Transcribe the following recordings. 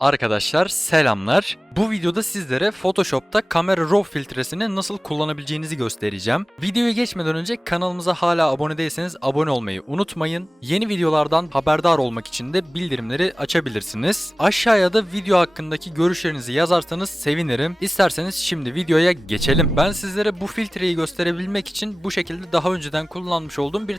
Arkadaşlar selamlar. Bu videoda sizlere Photoshop'ta kamera RAW filtresini nasıl kullanabileceğinizi göstereceğim. Videoya geçmeden önce kanalımıza hala abone değilseniz abone olmayı unutmayın. Yeni videolardan haberdar olmak için de bildirimleri açabilirsiniz. Aşağıya da video hakkındaki görüşlerinizi yazarsanız sevinirim. İsterseniz şimdi videoya geçelim. Ben sizlere bu filtreyi gösterebilmek için bu şekilde daha önceden kullanmış olduğum bir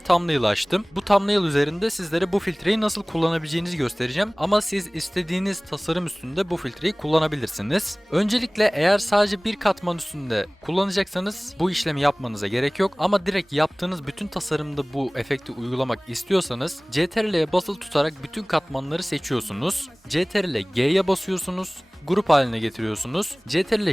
thumbnail açtım. Bu thumbnail üzerinde sizlere bu filtreyi nasıl kullanabileceğinizi göstereceğim. Ama siz istediğiniz tasarım üstünde bu filtreyi kullanabilirsiniz. Öncelikle eğer sadece bir katman üstünde kullanacaksanız bu işlemi yapmanıza gerek yok. Ama direkt yaptığınız bütün tasarımda bu efekti uygulamak istiyorsanız CTRL'ye basılı tutarak bütün katmanları seçiyorsunuz. CTRL G'ye basıyorsunuz grup haline getiriyorsunuz. CTRL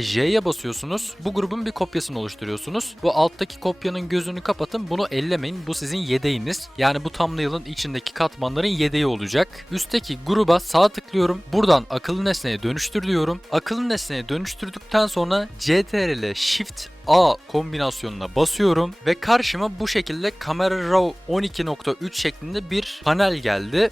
J'ye basıyorsunuz. Bu grubun bir kopyasını oluşturuyorsunuz. Bu alttaki kopyanın gözünü kapatın. Bunu ellemeyin. Bu sizin yedeğiniz. Yani bu thumbnail'ın içindeki katmanların yedeği olacak. Üstteki gruba sağ tıklıyorum. Buradan akıllı nesneye dönüştür diyorum. Akıllı nesneye dönüştürdükten sonra CTRL Shift A kombinasyonuna basıyorum ve karşıma bu şekilde Camera Raw 12.3 şeklinde bir panel geldi.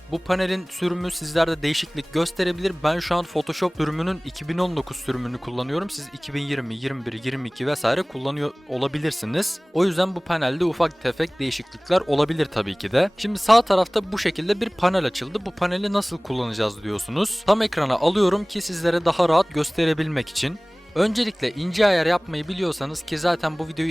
Bu panelin sürümü sizlerde değişiklik gösterebilir. Ben şu an Photoshop sürümünün 2019 sürümünü kullanıyorum. Siz 2020, 21, 22 vesaire kullanıyor olabilirsiniz. O yüzden bu panelde ufak tefek değişiklikler olabilir tabii ki de. Şimdi sağ tarafta bu şekilde bir panel açıldı. Bu paneli nasıl kullanacağız diyorsunuz. Tam ekrana alıyorum ki sizlere daha rahat gösterebilmek için. Öncelikle ince ayar yapmayı biliyorsanız ki zaten bu videoyu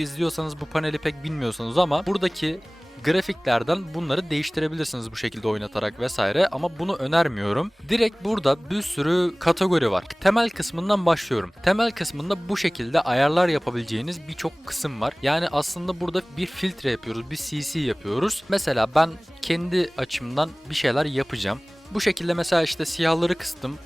izliyorsanız bu paneli pek bilmiyorsunuz ama buradaki grafiklerden bunları değiştirebilirsiniz bu şekilde oynatarak vesaire ama bunu önermiyorum. Direkt burada bir sürü kategori var. Temel kısmından başlıyorum. Temel kısmında bu şekilde ayarlar yapabileceğiniz birçok kısım var. Yani aslında burada bir filtre yapıyoruz, bir CC yapıyoruz. Mesela ben kendi açımdan bir şeyler yapacağım. Bu şekilde mesela işte siyahları kıstım,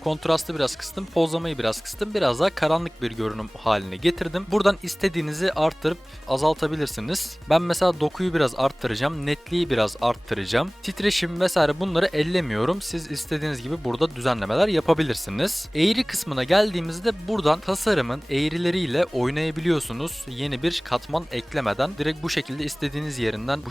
kontrastı biraz kıstım, pozlamayı biraz kıstım. Biraz daha karanlık bir görünüm haline getirdim. Buradan istediğinizi arttırıp azaltabilirsiniz. Ben mesela dokuyu biraz arttıracağım, netliği biraz arttıracağım. Titreşim vesaire bunları ellemiyorum. Siz istediğiniz gibi burada düzenlemeler yapabilirsiniz. Eğri kısmına geldiğimizde buradan tasarımın eğrileriyle oynayabiliyorsunuz. Yeni bir katman eklemeden direkt bu şekilde istediğiniz yerinden bu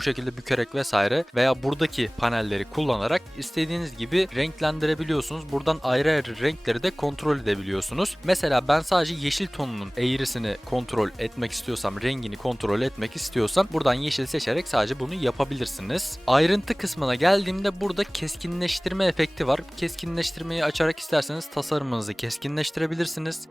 şekilde bükerek vesaire veya buradaki panelleri kullanarak istediğiniz gibi renklendirebiliyorsunuz. Buradan ayrı ayrı renkleri de kontrol edebiliyorsunuz. Mesela ben sadece yeşil tonunun eğrisini kontrol etmek istiyorsam, rengini kontrol etmek istiyorsam buradan yeşil seçerek sadece bunu yapabilirsiniz. Ayrıntı kısmına geldiğimde burada keskinleştirme efekti var. Keskinleştirmeyi açarak isterseniz tasarımınızı keskinleştirebilirsiniz.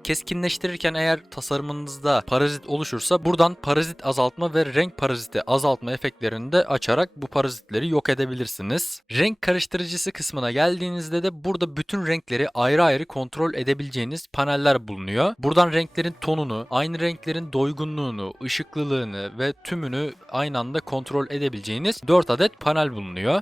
Keskinleştirirken eğer tasarımınızda parazit oluşursa buradan parazit azaltma ve renk paraziti azaltma efektlerini de açarak bu parazitleri yok edebilirsiniz. Renk karıştırıcısı kısmına geldiğinizde de burada bütün renkleri ayrı ayrı kontrol edebileceğiniz paneller bulunuyor. Buradan renklerin tonunu, aynı renklerin doygunluğunu, ışıklılığını ve tümünü aynı anda kontrol edebileceğiniz 4 adet panel bulunuyor.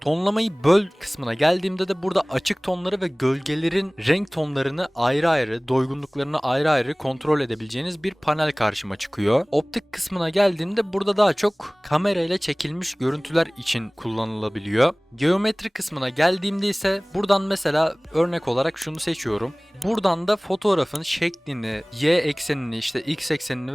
Tonlamayı böl kısmına geldiğimde de burada açık tonları ve gölgelerin renk tonlarını ayrı ayrı, doygunluklarını ayrı ayrı kontrol edebileceğiniz bir panel karşıma çıkıyor. Optik kısmına geldiğimde burada daha çok kamera ile çekilmiş görüntüler için kullanılabiliyor. Geometri kısmına geldiğimde ise buradan mesela örnek olarak şunu seçiyorum. Buradan da fotoğrafın şeklini, y eksenini, işte x eksenini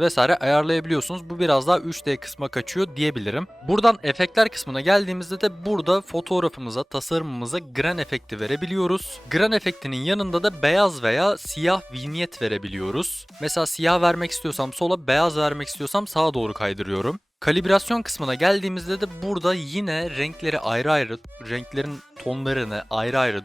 vesaire ayarlayabiliyorsunuz. Bu biraz daha 3D kısma kaçıyor diyebilirim. Buradan efektler kısmına geldiğimizde de burada fotoğrafımıza, tasarımımıza gran efekti verebiliyoruz. Gran efektinin yanında da beyaz veya siyah vignette verebiliyoruz. Mesela siyah vermek istiyorsam sola, beyaz vermek istiyorsam sağa doğru kaydırıyorum. Kalibrasyon kısmına geldiğimizde de burada yine renkleri ayrı ayrı, renklerin tonlarını ayrı ayrı,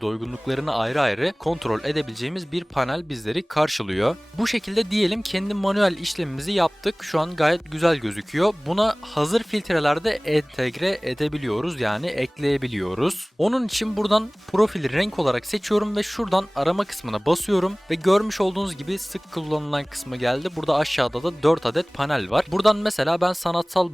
doygunluklarını ayrı ayrı kontrol edebileceğimiz bir panel bizleri karşılıyor. Bu şekilde diyelim kendi manuel işlemimizi yaptık. Şu an gayet güzel gözüküyor. Buna hazır filtrelerde entegre edebiliyoruz yani ekleyebiliyoruz. Onun için buradan profili renk olarak seçiyorum ve şuradan arama kısmına basıyorum ve görmüş olduğunuz gibi sık kullanılan kısmı geldi. Burada aşağıda da 4 adet panel var. Buradan mesela ben sanatsal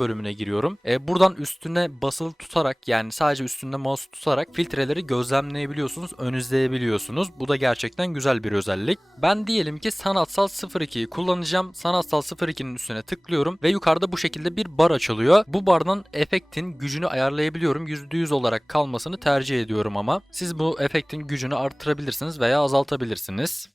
bölümüne giriyorum. E, buradan üstüne basılı tutarak yani sadece üstünde mouse tutarak filtreleri gözlemleyebiliyorsunuz, ön izleyebiliyorsunuz. Bu da gerçekten güzel bir özellik. Ben diyelim ki sanatsal 02'yi kullanacağım. Sanatsal 02'nin üstüne tıklıyorum ve yukarıda bu şekilde bir bar açılıyor. Bu bardan efektin gücünü ayarlayabiliyorum. %100 olarak kalmasını tercih ediyorum ama siz bu efektin gücünü arttırabilirsiniz veya azaltabilirsiniz.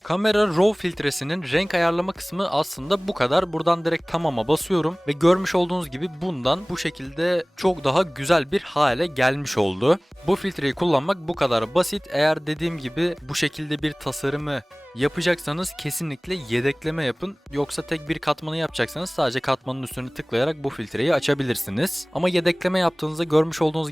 Kamera RAW filtresinin renk ayarlama kısmı aslında bu kadar. Buradan direkt tamama basıyorum ve görmüş olduğunuz gibi bundan bu şekilde çok daha güzel bir hale gelmiş oldu. Bu filtreyi kullanmak bu kadar basit. Eğer dediğim gibi bu şekilde bir tasarımı yapacaksanız kesinlikle yedekleme yapın. Yoksa tek bir katmanı yapacaksanız sadece katmanın üstüne tıklayarak bu filtreyi açabilirsiniz. Ama yedekleme yaptığınızda görmüş olduğunuz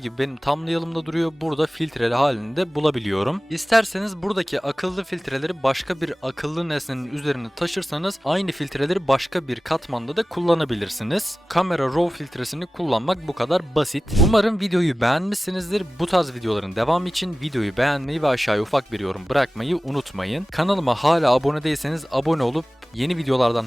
gibi benim thumbnail'ımda duruyor. Burada filtreli halinde bulabiliyorum. İsterseniz buradaki akıllı filtreleri başka bir akıllı nesnenin üzerine taşırsanız aynı filtreleri başka bir katmanda da kullanabilirsiniz. Kamera RAW filtresini kullanmak bu kadar basit. Umarım videoyu beğenmişsinizdir. Bu tarz videoların devamı için videoyu beğenmeyi ve aşağıya ufak bir yorum bırakmayı unutmayın. Kanalıma hala abone değilseniz abone olup yeni videolardan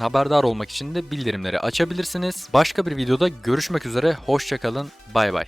haberdar olmak için de bildirimleri açabilirsiniz. Başka bir videoda görüşmek üzere. Hoşçakalın. Bay bay.